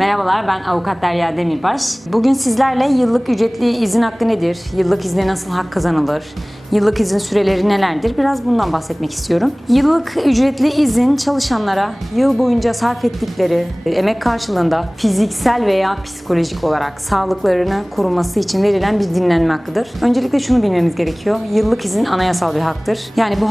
Merhabalar ben Avukat Derya Demirbaş. Bugün sizlerle yıllık ücretli izin hakkı nedir? Yıllık izne nasıl hak kazanılır? Yıllık izin süreleri nelerdir? Biraz bundan bahsetmek istiyorum. Yıllık ücretli izin çalışanlara yıl boyunca sarf ettikleri e, emek karşılığında fiziksel veya psikolojik olarak sağlıklarını koruması için verilen bir dinlenme hakkıdır. Öncelikle şunu bilmemiz gerekiyor. Yıllık izin anayasal bir haktır. Yani bu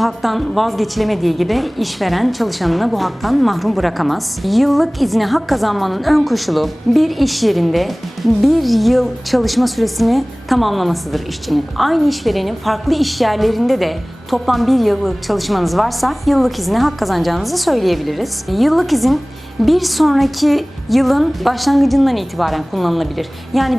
haktan vazgeçilemediği gibi işveren çalışanını bu haktan mahrum bırakamaz. Yıllık izine hak kazanmanın ön koşulu bir iş yerinde bir yıl çalışma süresini tamamlamasıdır işçinin. Aynı işverenin farklı iş yerlerinde de toplam bir yıllık çalışmanız varsa yıllık izine hak kazanacağınızı söyleyebiliriz. Yıllık izin bir sonraki yılın başlangıcından itibaren kullanılabilir. Yani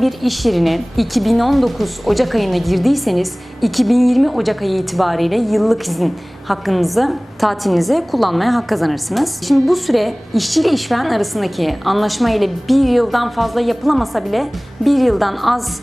bir iş yerine 2019 Ocak ayına girdiyseniz 2020 Ocak ayı itibariyle yıllık izin hakkınızı tatilinize kullanmaya hak kazanırsınız. Şimdi bu süre işçi ile işveren arasındaki anlaşma ile bir yıldan fazla yapılamasa bile bir yıldan az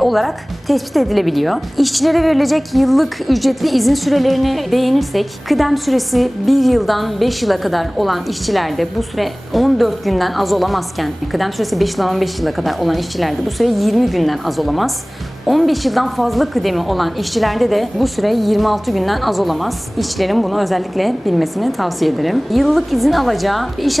olarak tespit edilebiliyor. İşçilere verilecek yıllık ücretli izin sürelerini beğenirsek, kıdem süresi 1 yıldan 5 yıla kadar olan işçilerde bu süre 14 günden az olamazken, kıdem süresi 5 yıldan 15 yıla kadar olan işçilerde bu süre 20 günden az olamaz. 15 yıldan fazla kıdemi olan işçilerde de bu süre 26 günden az olamaz. İşçilerin bunu özellikle bilmesini tavsiye ederim. Yıllık izin alacağı iş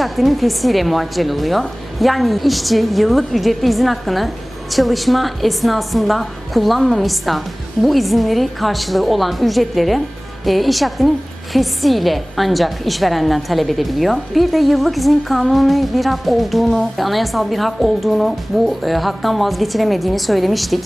akdinin fesiyle muaccel oluyor. Yani işçi yıllık ücretli izin hakkını çalışma esnasında kullanmamışsa bu izinleri karşılığı olan ücretleri e, iş akdinin fesiyle ancak işverenden talep edebiliyor. Bir de yıllık izin kanuni bir hak olduğunu, anayasal bir hak olduğunu, bu e, haktan vazgeçilemediğini söylemiştik.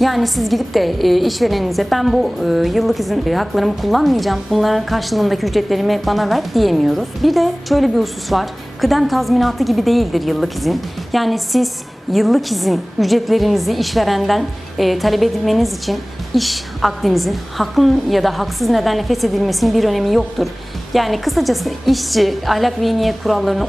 Yani siz gidip de e, işvereninize ben bu e, yıllık izin e, haklarımı kullanmayacağım, bunların karşılığındaki ücretlerimi bana ver diyemiyoruz. Bir de şöyle bir husus var. Kıdem tazminatı gibi değildir yıllık izin. Yani siz yıllık izin ücretlerinizi işverenden e, talep etmeniz için iş akdinizin haklı ya da haksız nedenle feshedilmesinin bir önemi yoktur. Yani kısacası işçi ahlak ve niyet kurallarına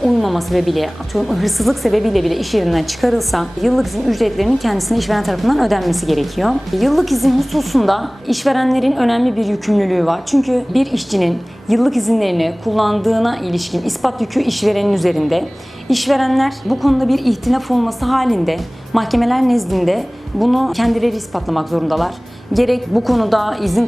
uymama sebebiyle, atıyorum hırsızlık sebebiyle bile iş yerinden çıkarılsa yıllık izin ücretlerinin kendisine işveren tarafından ödenmesi gerekiyor. Yıllık izin hususunda işverenlerin önemli bir yükümlülüğü var. Çünkü bir işçinin yıllık izinlerini kullandığına ilişkin ispat yükü işverenin üzerinde. İşverenler bu konuda bir ihtilaf olması halinde mahkemeler nezdinde bunu kendileri ispatlamak zorundalar. Gerek bu konuda izin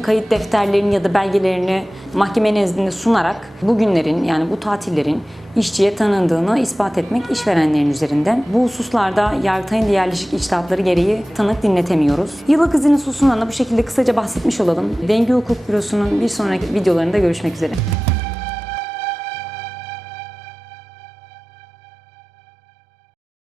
kayıt defterlerini ya da belgelerini mahkeme nezdinde sunarak bu günlerin yani bu tatillerin işçiye tanındığını ispat etmek işverenlerin üzerinde. Bu hususlarda Yargıtay'ın yerleşik içtihatları gereği tanık dinletemiyoruz. Yıllık izin hususundan da bu şekilde kısaca bahsetmiş olalım. Denge Hukuk Bürosu'nun bir sonraki videolarında görüşmek üzere.